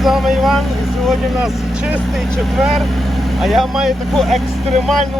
з вами Іван. І сьогодні у нас чистий четвер, а я маю таку екстремальну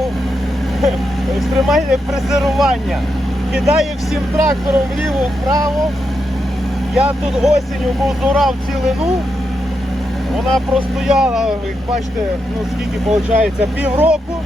екстремальне фрезерування. Кидаю всім трактором вліво-вправо. Я тут осінню був зорав цілину. Вона простояла, як бачите, ну скільки виходить, півроку.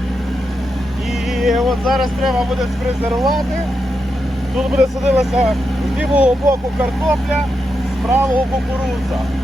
І от зараз треба буде сфрезерувати. Тут буде садилася з лівого боку картопля, з правого кукурудза.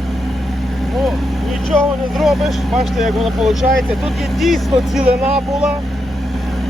Ну, нічого не зробиш, бачите, як воно виходить. Тут є дійсно цілина була,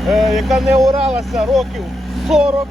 е, яка не оралася років 40.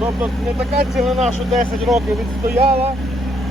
Тобто не така цілина, що 10 років відстояла,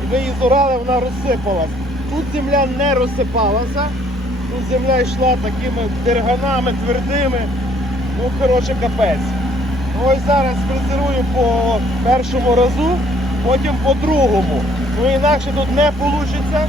і ви її зорали, вона розсипалась. Тут земля не розсипалася, тут земля йшла такими дерганами твердими. Ну, коротше, капець. Ну, Ось зараз фрезерую по першому разу, потім по другому. Ну інакше тут не вийде.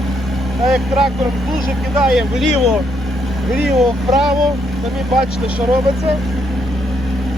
Як трактором дуже кидає вліво, вліво, вправо. Самі бачите, що робиться.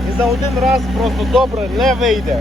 І за один раз просто добре не вийде.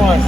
Ось.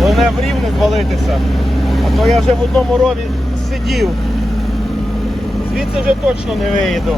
Головне в рівне звалитися. А то я вже в одному рові сидів. Звідси вже точно не виїду.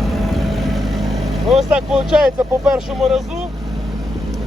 Ну, ось так виходить по першому разу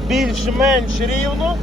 більш-менш рівно,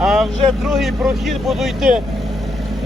а вже другий прохід буду йти.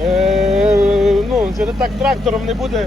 Е, ну, це так трактором не буде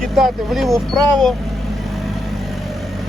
хитати вліво-вправо.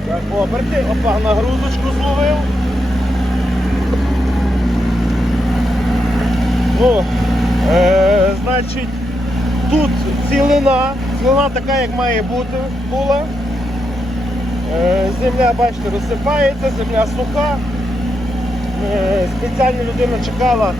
Так, оберти, опа, нагрузочку зловив. Ну, е, значить, тут цілина, цілина така, як має бути, була. Е, земля, бачите, розсипається, земля суха. Е, спеціальна людина чекала,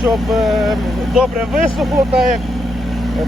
щоб е, добре висохло, так як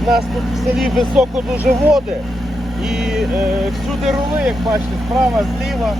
в нас тут в селі високо дуже води. І всюди рули, як бачите, справа, зліва.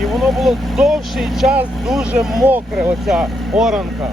І воно було довший час дуже мокре, оця оранка.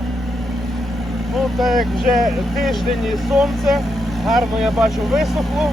Ну, так як вже тиждень і сонце, гарно я бачу висохло.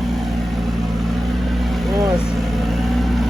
Ось.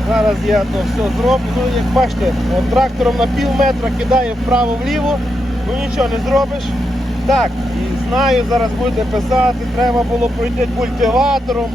Зараз я то все зроблю. Ну, як бачите, трактором на пів метра кидає вправо-вліво, ну нічого не зробиш. Так, і знаю, зараз будете писати, треба було пройти культиватором.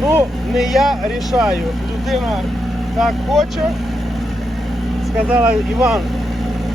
Ну, не я рішаю. Людина так хоче. Сказала, Іван,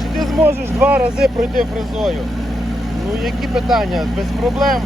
чи ти зможеш два рази пройти фрезою? Ну, які питання? Без проблем.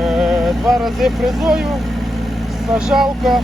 Е, два рази фрезою, сажалка,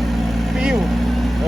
пів.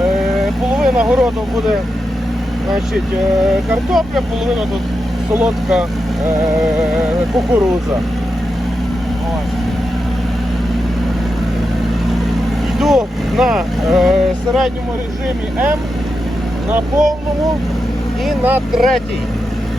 Е, половина городу буде значить, е, картопля, половина тут солодка кукурудза. Йду на середньому режимі М, на повному і на третій.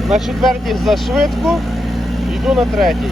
На четвертій зашвидку, йду на третій.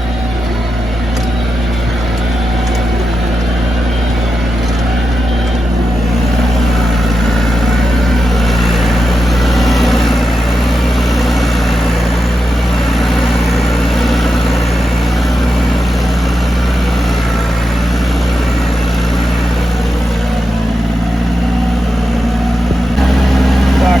Так,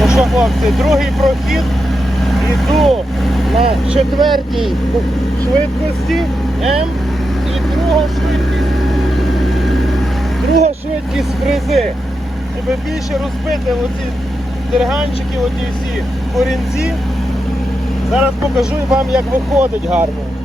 ну що, хлопці, другий прохід. Іду на четвертій швидкості М і друга швидкість. Друга швидкість фрези. Щоб більше розбити оці дерганчики, оті всі корінці. Зараз покажу вам, як виходить гарно.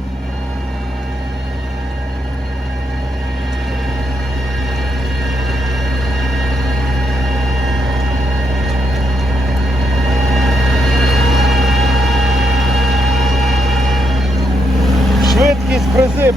Швидкість фрези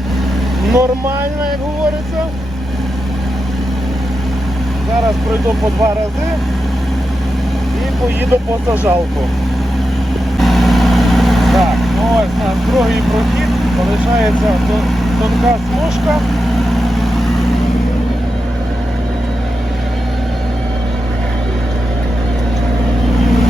нормальна, як говориться. Зараз пройду по два рази і поїду по сажалку. Так, ну ось у нас другий прохід, залишається тонка смужка.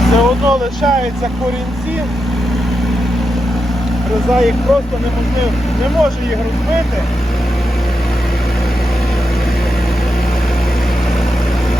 Все воно лишаються корінці. Фреза їх просто неможливо, не може їх розбити.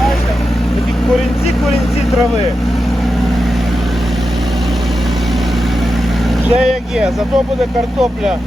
Бачите, такі корінці, корінці трави. Вже як є, зато буде картопля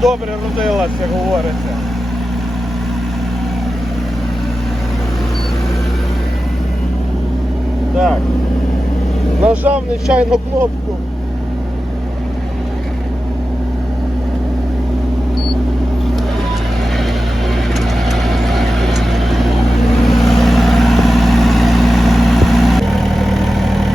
добре родилася, говориться. Так. Нажав нечайно кнопку.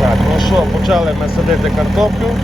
Так, ну що, почали ми садити картоплю.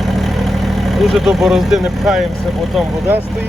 Дуже до борозди не пхаємося, бо там вода стоїть.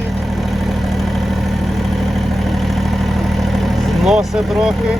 Зносить трохи.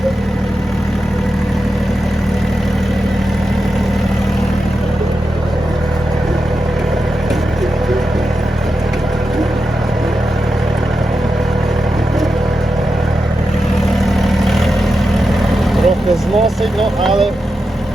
Трохи зносить, ну, але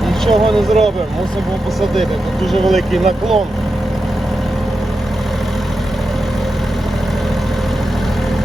нічого не зробимо, мусимо посадити. Тут дуже великий наклон.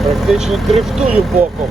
Практично дрифтую боком.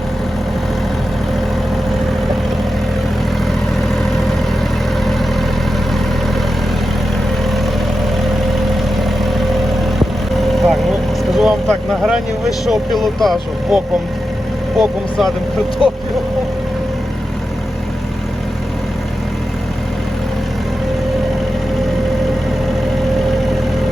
Так, ну скажу вам так, на грані вищого пілотажу боком, боком садимо картоплю.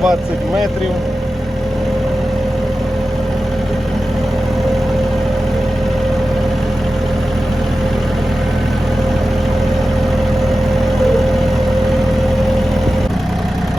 20 метрів.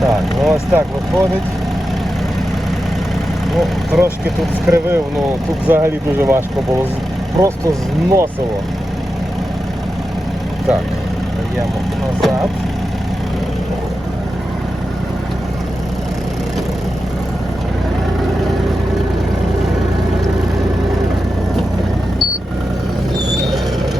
Так, ну ось так виходить. Ну, Трошки тут скривив, ну тут взагалі дуже важко було, просто зносило. Так, даємо назад.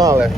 Погнали.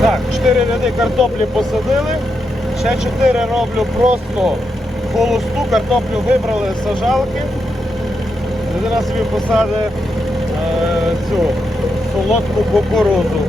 Так, 4 картоплі посадили. Ще 4 роблю просто холосту, картоплю вибрали з сажалки. Людина собі посадить е, цю солодку кукурудзу.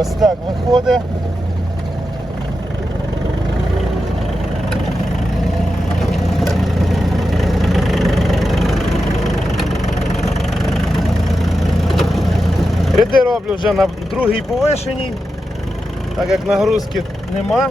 Ось так виходить. Роблю вже на другій повишеній, так як нагрузки нема.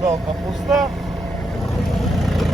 Залка пуста.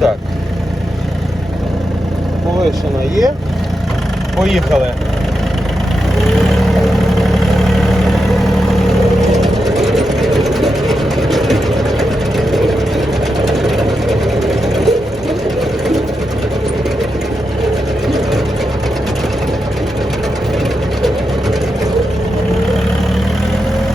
Так. Повишена є. Поїхали.